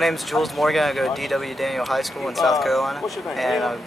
My name is Jules Morgan. I go to D.W. Daniel High School in South Carolina, and I'm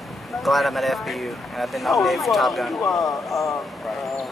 glad I'm at FBU, and I've been nominated for Top Gun.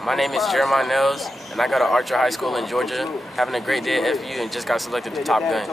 My name is Jeremiah Nels, and I go to Archer High School in Georgia. Having a great day at FBU and just got selected to Top Gun.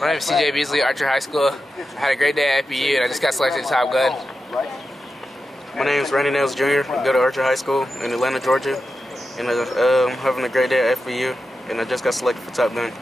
My name is CJ Beasley, Archer High School. I had a great day at FBU, and I just got selected to Top Gun. My name is Randy Nails Jr. I go to Archer High School in Atlanta, Georgia. And I'm uh, having a great day at FBU, and I just got selected for Top Gun.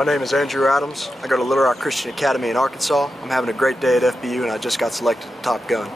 My name is Andrew Adams. I go to Little Rock Christian Academy in Arkansas. I'm having a great day at FBU, and I just got selected to Top Gun.